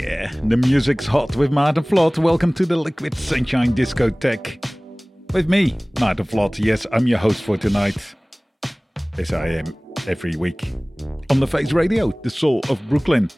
yeah, the music's hot with Maarten Vlot. Welcome to the Liquid Sunshine Discotheque. With me, Maarten Vlot. Yes, I'm your host for tonight. As I am every week. On the Face Radio, the soul of Brooklyn.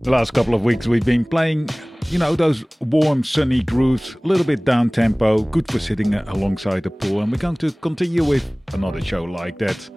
The last couple of weeks we've been playing, you know, those warm, sunny grooves, a little bit down tempo, good for sitting alongside the pool, and we're going to continue with another show like that.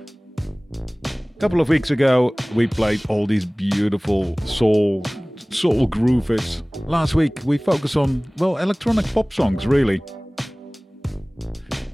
A couple of weeks ago, we played all these beautiful soul soul groovers. Last week, we focused on well electronic pop songs, really.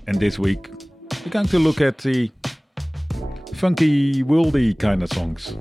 And this week, we're going to look at the funky, worldy kind of songs.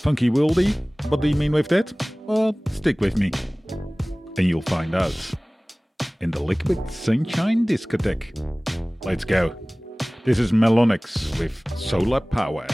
Funky worldy? What do you mean with that? Well, stick with me, and you'll find out. In the Liquid Sunshine Discotheque. Let's go. This is Melonix with Solar Power.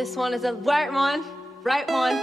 This one is a right one. Right one.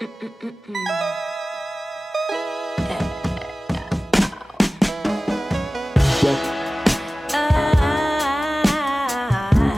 Mm, mm,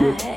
mm,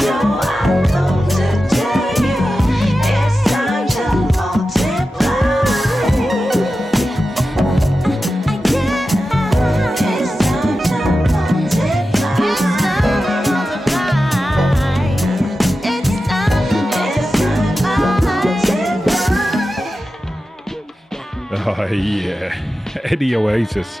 Eddie Oasis.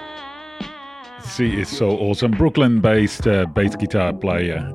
She is so awesome. Brooklyn-based uh, bass guitar player.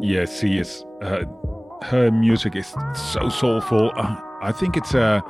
Yes, she is. Uh, her music is so soulful. Uh, I think it's uh,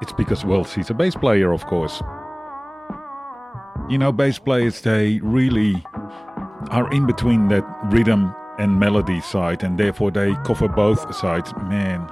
it's because well, she's a bass player, of course. You know, bass players they really are in between that rhythm and melody side, and therefore they cover both sides. Man.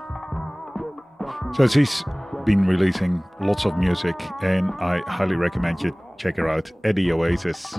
So she's been releasing lots of music, and I highly recommend you check her out. Eddie Oasis.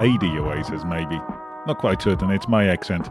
AD Oasis, maybe. Not quite certain, it's my accent.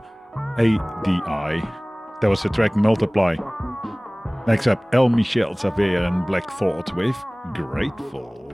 ADI. That was the track Multiply. Next up, El Michels Affair and Black Thought with Grateful.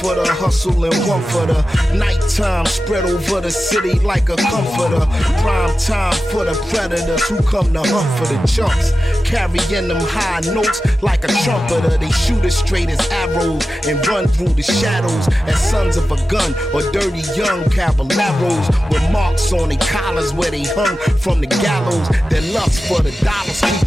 For the hustle and one for the nighttime. Spread over the city like a comforter. Prime time for the predators who come to hunt for the chumps. Carrying them high notes like a trumpeter. They shoot as straight as arrows and run through the shadows as sons of a gun or dirty young caballeros with marks on their collars where they hung from the gallows. Their lust for the dollars keep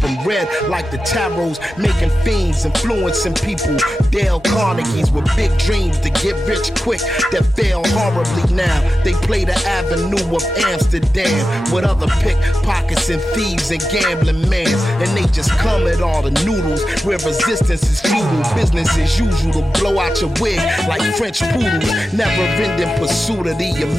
them red like the tarots, making fiends, influencing people. Dale Carnegie's with big dreams to get rich quick that fail horribly now. They play the avenue of Amsterdam with other pickpockets and thieves and gambling mans. And they just come at all the noodles where resistance is futile. Business as usual to blow out your wig like French poodles. Never ending pursuit of the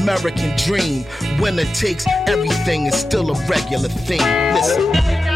American dream. Winner takes everything is still a regular thing. Listen.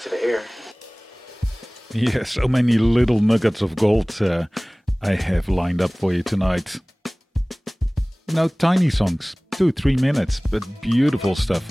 To the air. Yeah, so many little nuggets of gold uh, I have lined up for you tonight. No tiny songs, two, three minutes, but beautiful stuff.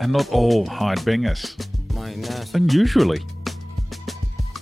And not all hard bangers. Unusually.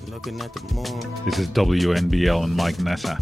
Looking at the moon. This is WNBL and Mike Nessa.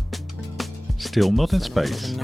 Still Not in Space.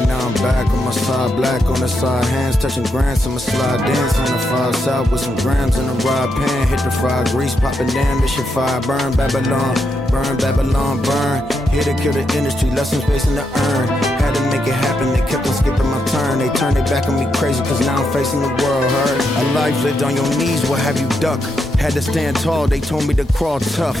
Back on my side, black on the side, hands touching grants. I'ma slide dance on the five south with some grams in a rod pan. Hit the fire, grease popping damn, this your fire. Burn Babylon, burn Babylon, burn. Here to kill the industry, lessons space in the urn. Had to make it happen, they kept on skipping my turn. They turned it back on me crazy, cause now I'm facing the world hurt. A life lived on your knees, what have you duck? Had to stand tall, they told me to crawl tough.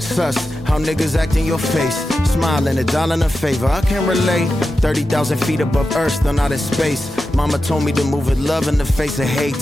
Sus, how niggas act in your face smiling, a dollar in a favor. I can relate. 30,000 feet above Earth, still not in space. Mama told me to move with love in the face of hate.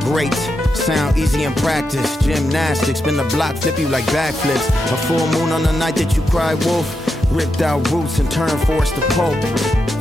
Great, sound easy in practice. Gymnastics, spin the block, flip you like backflips. A full moon on the night that you cried wolf. Ripped out roots and turned forest to pulp.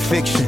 Fiction,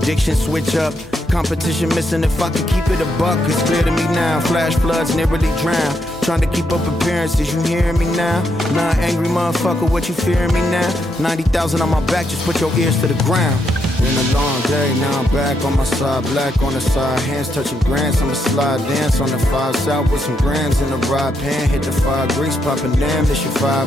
diction switch up. Competition missing if I could keep it a buck. It's clear to me now. Flash floods nearly drown. Trying to keep up appearances, you hearing me now? Not angry motherfucker, what you fearing me now? 90,000 on my back, just put your ears to the ground. Been a long day, now I'm back on my side, black on the side, hands touching grants. I'ma slide dance on the five south with some grams in the rod pan. Hit the fire, grease popping damn, this your fire.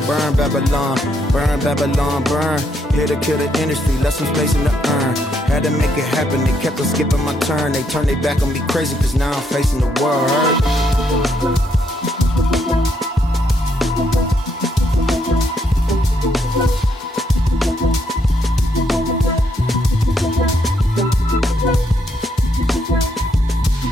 Burn Babylon, burn Babylon, burn. Here to kill the industry, left some space in the urn. Had to make it happen, they kept on skipping my turn. They turned their back on me crazy, cause now I'm facing the world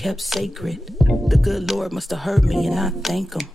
kept sacred. The good Lord must have heard me and I thank him.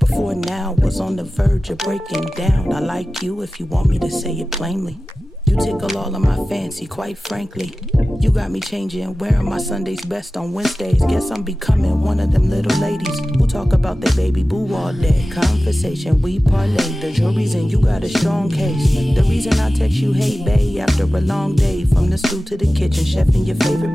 Before now was on the verge of breaking down. I like you if you want me to say it plainly. You tickle all of my fancy, quite frankly. You got me changing, wearing my Sunday's best on Wednesdays. Guess I'm becoming one of them little ladies who talk about their baby boo all day. Conversation, we parlay. The jury's in, you got a strong case. The reason I text you, hey, babe, after a long day. From the stool to the kitchen, chef in your favorite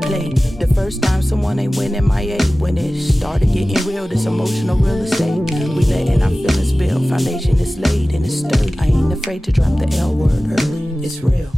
plate. The first time someone ain't winning my A. When it started getting real, this emotional real estate. We letting our feelings build. Foundation is laid and it's sturdy. I ain't afraid to drop the L word early. It's real.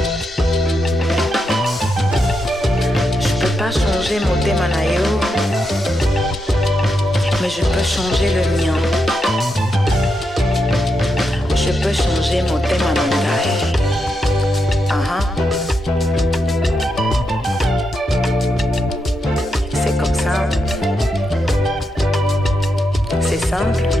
Uh-huh.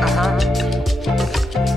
Uh-huh.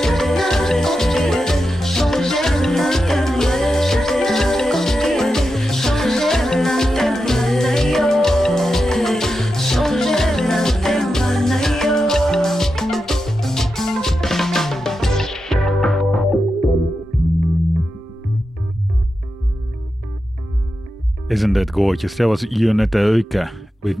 Isn't that was Ionetta Euka with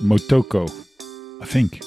Motoko, I think.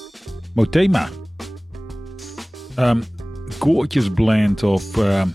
Motema. Um, gorgeous blend of um,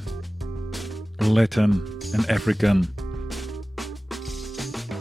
Latin and African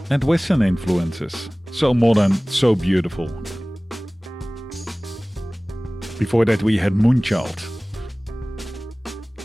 and Western influences. So modern, so beautiful. Before that, we had Moonchild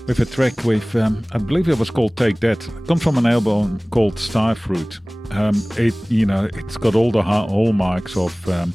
with a track with, um, I believe it was called Take That. Comes from an album called Starfruit. Um, it, you know, it's got all the hallmarks of um,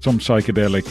some psychedelic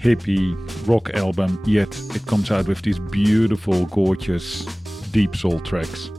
hippie rock album, yet it comes out with these beautiful, gorgeous, deep soul tracks.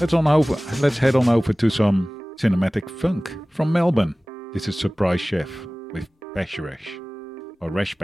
Let's on over. Let's head on over to some cinematic funk from Melbourne. This is Surprise Chef with Pesh Resh or Resh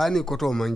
bani koto man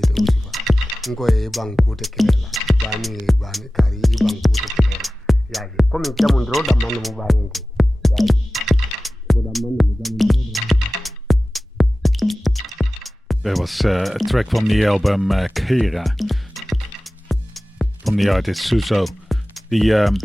to usufa bankute bani bani kari bankute bani ko jamundiro That was uh, a track from the album uh, Kira from the artist Suso. The um,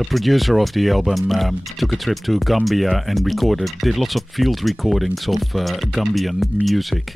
the producer of the album um, took a trip to Gambia and recorded, did lots of field recordings of uh, Gambian music,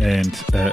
and uh,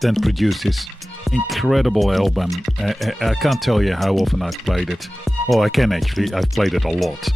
then produced this incredible album. Uh, I can't tell you how often I've played it. Oh, I can actually. I've played it a lot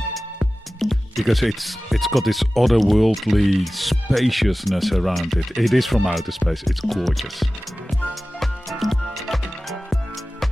because it's it's got this otherworldly spaciousness around it. It is from outer space. It's gorgeous.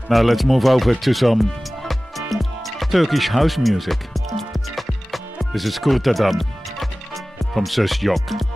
Now let's move over to some Turkish house music. This is Kurtadam from Söz Yok.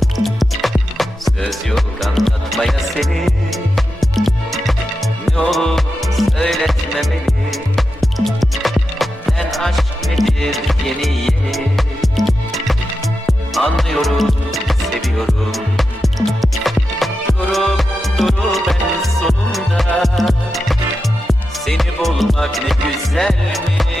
Güzelmiş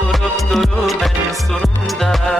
Durup durup en sonunda.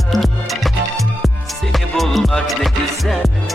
Seni bulmak ne güzelmiş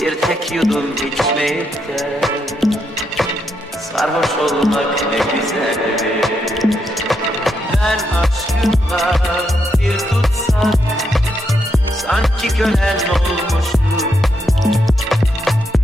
Bir tek yudum de Sarhoş olmak ne güzelmiş. Ben aşkımla bir tutsak Sanki kölen olmuşum.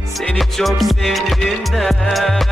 Seni çok sevdiğimden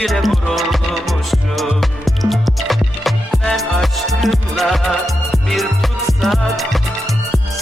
Zincire vurulmuşum Ben aşkımla bir tutsak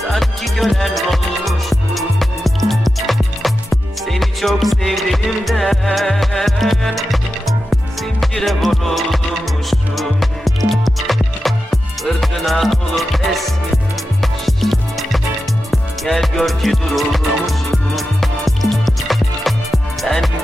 Sanki kölen olmuşum Seni çok sevdiğimden Zincire vurulmuşum Fırtına olup esmiş. Gel gör ki durulmuşum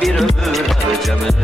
bir ömür harcamış.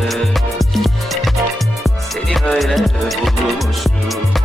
Seni öyle bulmuşum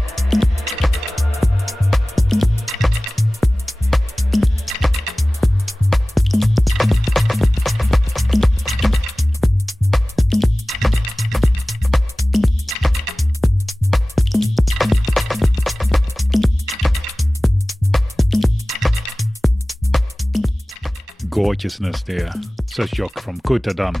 gorgeousness there. Shock from Kurtadam.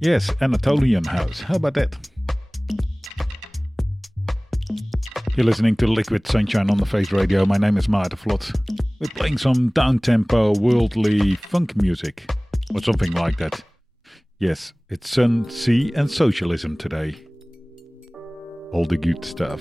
Yes, Anatolian House. How about that? You're listening to Liquid Sunshine on the Face Radio. My name is Maarten Vlot. We're playing some down-tempo, worldly funk music, or something like that. Yes, it's sun, sea and socialism today. All the good stuff.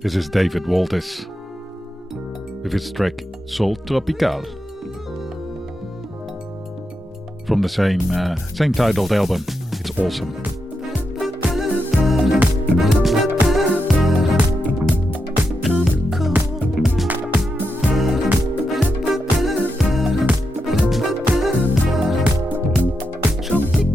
This is David Walters with his track Sol Tropical from the same uh, same titled album. It's awesome.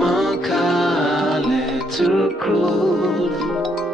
Makale to groove.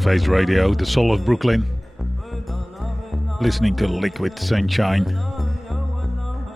Face Radio, the soul of Brooklyn. Listening to Liquid Sunshine.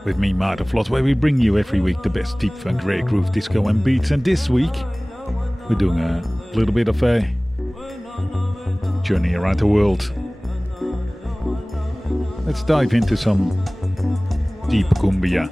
With me, Maarten Vlot, where we bring you every week the best deep funk, rare groove, disco and beats. And this week, we're doing a little bit of a journey around the world. Let's dive into some deep cumbia,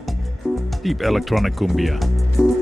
deep electronic cumbia.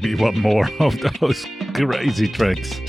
maybe one more of those crazy tracks.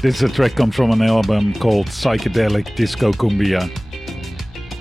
This is a track comes from an album called Psychedelic Disco Cumbia.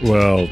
Well,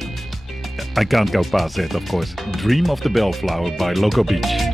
I can't go past it, of course. Dream of the Bellflower by Loco Beach.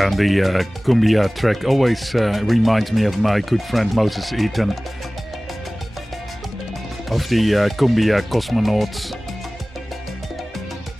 Down the uh, Cumbia track always uh, reminds me of my good friend Moses Iten of the uh, Cumbia Cosmonauts,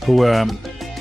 who um,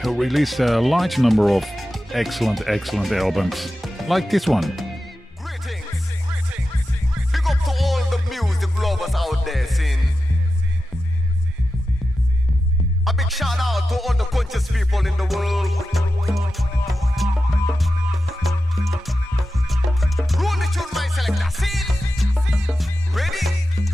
who released a large number of excellent, excellent albums, like this one.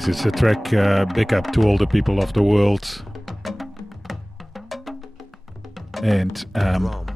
This is a track uh, big up to all the people of the world. And um,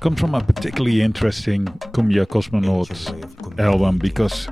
comes from a particularly interesting Cumbia Cosmonaut album because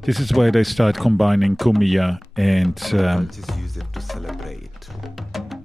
this is where they start combining cumbia and um,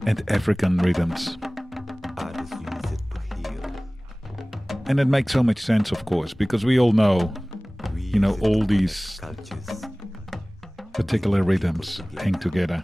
and African rhythms. And it makes so much sense, of course, because we all know, you know, all these particular rhythms hang together.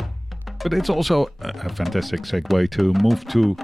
But it's also a, fantastic segue to move to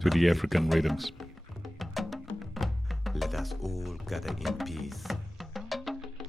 to the African rhythms. Let us all gather in peace.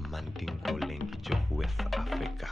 Mandingo language of West Africa.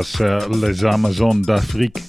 Was uh, Les Amazones d'Afrique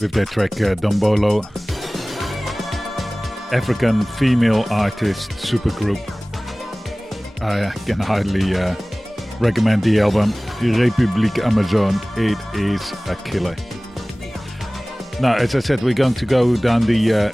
with their track uh, Dombolo. African female artist supergroup. I can highly uh, recommend the album Republique Amazone. It is a killer. Now, as I said, we're going to go down the uh,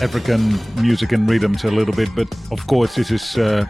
African music and rhythms a little bit, but of course, this is uh,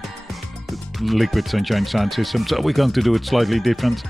Liquid Sunshine sound system, so we're going to do it slightly different.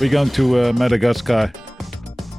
We're going to uh, Madagascar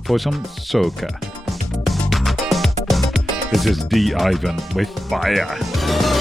for some soca. This is D. Ivan with Fire.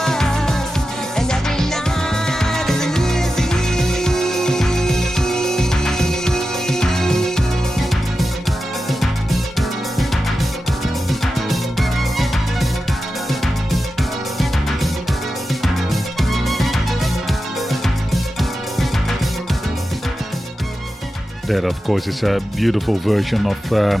That, of course, is a beautiful version of uh,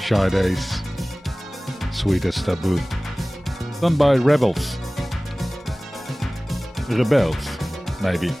Sade's Sweetest Taboo. Done by Rebels. Rebels, maybe.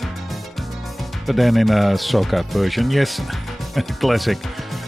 But then in a soca version, yes, classic.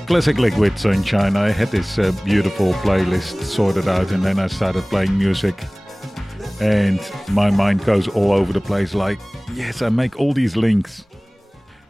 Classic Liquid Sunshine. I had this uh, beautiful playlist sorted out and then I started playing music. And my mind goes all over the place like, yes, I make all these links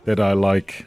that I like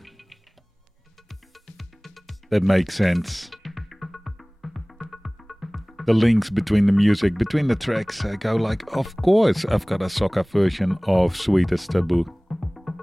that make sense. The links between the music, between the tracks, I go like, of course, I've got a soca version of Sweetest Taboo,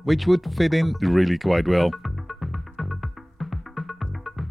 which would fit in really quite well.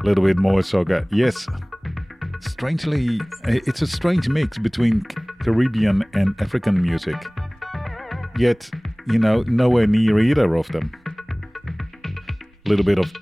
A little bit more soca, yes. Strangely, it's a strange mix between Caribbean and African music. Yet, you know, nowhere near either of them. A little bit of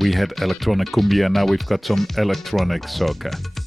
we had electronic cumbia, now we've got some electronic soca.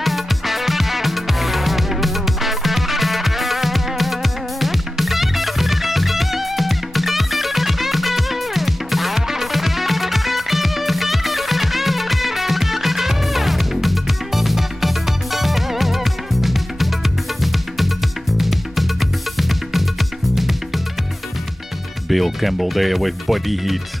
Bill Campbell there with Body Heat.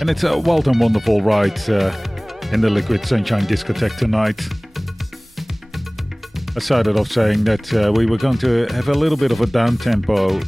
And it's a wild and wonderful ride uh, in the Liquid Sunshine discotheque tonight. I started off saying that uh, we were going to have a little bit of a down tempo,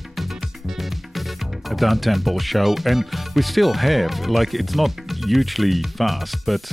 a down tempo show, and we still have. Like it's not hugely fast, but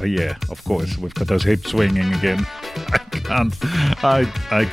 uh, yeah, of course we've got those hips swinging again. I can't, I, I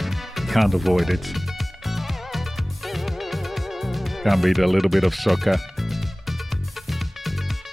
can't avoid it. Can't beat a little bit of soca.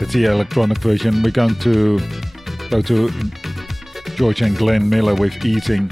It's the electronic version. We're going to go to George and Glenn Miller with Eating.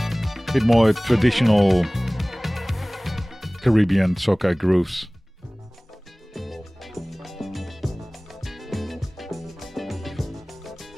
A bit more traditional Caribbean soca grooves.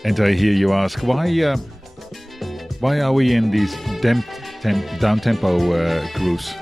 And I hear you ask, why, uh, why are we in these dem- down tempo uh, grooves?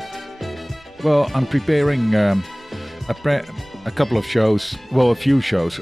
Well, I'm preparing um, a, pre- a couple of shows, well, a few shows,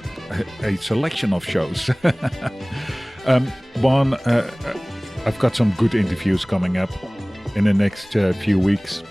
a, selection of shows. um, one, uh, uh, I've got some good interviews coming up in the next uh, few weeks.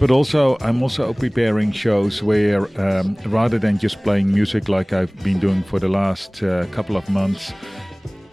But also, I'm also preparing shows where um, rather than just playing music like I've been doing for the last uh, couple of months,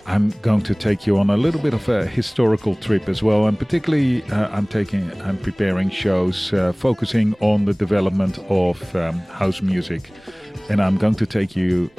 I'm going to take you on a little bit of a historical trip as well, and particularly uh, I'm taking, I'm preparing shows uh, focusing on the development of um, house music, and I'm going to take you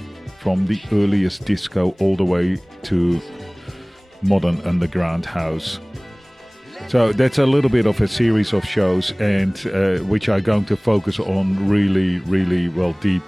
from the earliest disco all the way to modern underground house. So that's a little bit of a series of shows, and uh, which are going to focus on really, really well deep,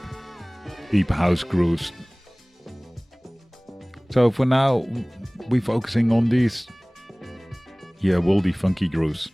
deep house grooves. So for now, we're focusing on these, yeah, worldy funky grooves.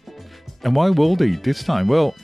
And why worldy this time? Well,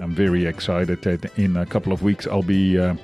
I'm very excited that in a couple of weeks I'll be uh,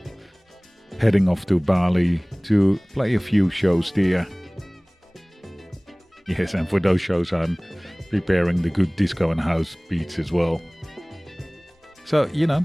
heading off to Bali to play a few shows there. Yes, and for those shows I'm preparing the good disco and house beats as well. So, you know,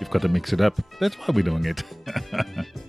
you've got to mix it up. That's why we're doing it.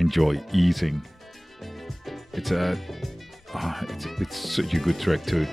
Enjoy eating. It's a, ah, it's, it's such a good track too.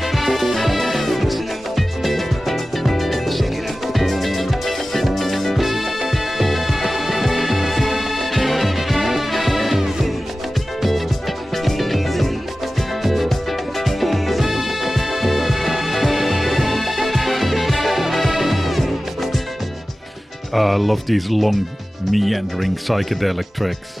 Love these long, meandering psychedelic tracks.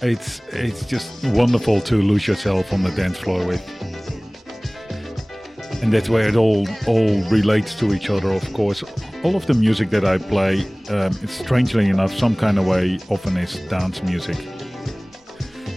It's it's just wonderful to lose yourself on the dance floor with, and that's where it all all relates to each other. Of course, all of the music that I play, um, it's strangely enough, some kind of way, often is dance music.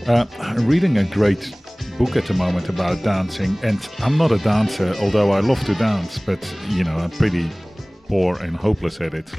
Uh, I'm reading a great book at the moment about dancing, and I'm not a dancer, although I love to dance, but you know, I'm pretty poor and hopeless at it.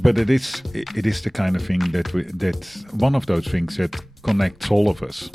But it is it is the kind of thing that we, that one of those things that connects all of us.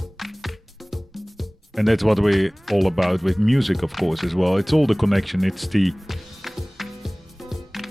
And that's what we're all about with music, of course, as well. It's all the connection. It's the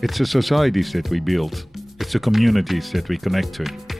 it's the societies that we build. It's the communities that we connect to.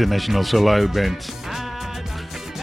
International Solo Band.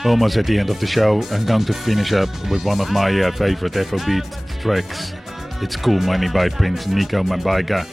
Almost at the end of the show, I'm going to finish up with one of my uh, favorite FOB tracks. It's Cool Money by Prince Nico Mbarga.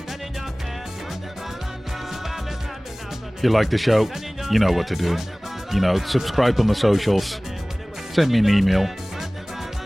If you like the show, you know what to do. You know, subscribe on the socials, send me an email,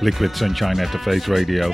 liquid sunshine at the face radio,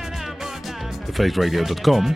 thefaceradio.com.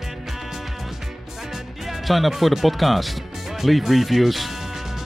Sign up for the podcast, leave reviews,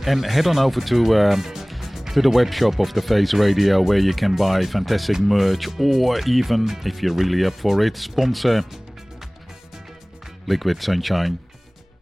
and head on over to um, to the web shop of the Face Radio where you can buy fantastic merch or even, if you're really up for it, sponsor Liquid Sunshine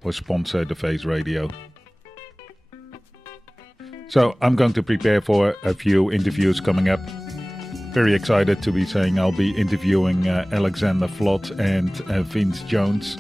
or sponsor the Face Radio. So I'm going to prepare for a few interviews coming up. Very excited to be saying I'll be interviewing uh, Alexander Flott and uh, Vince Jones.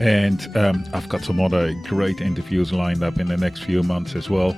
And um, I've got some other great interviews lined up in the next few months as well.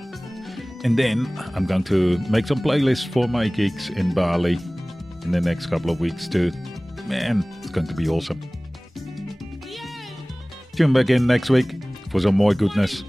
And then I'm going to make some playlists for my gigs in Bali in the next couple of weeks too. Man, it's going to be awesome. Tune back in next week for some more goodness.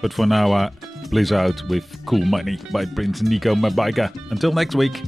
But for now, I please out with Cool Money by Prince Nico Mbarga. Until next week.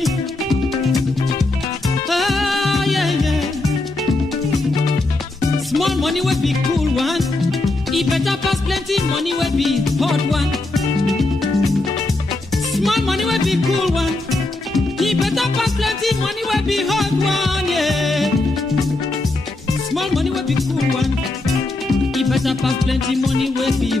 pass plenty money with me.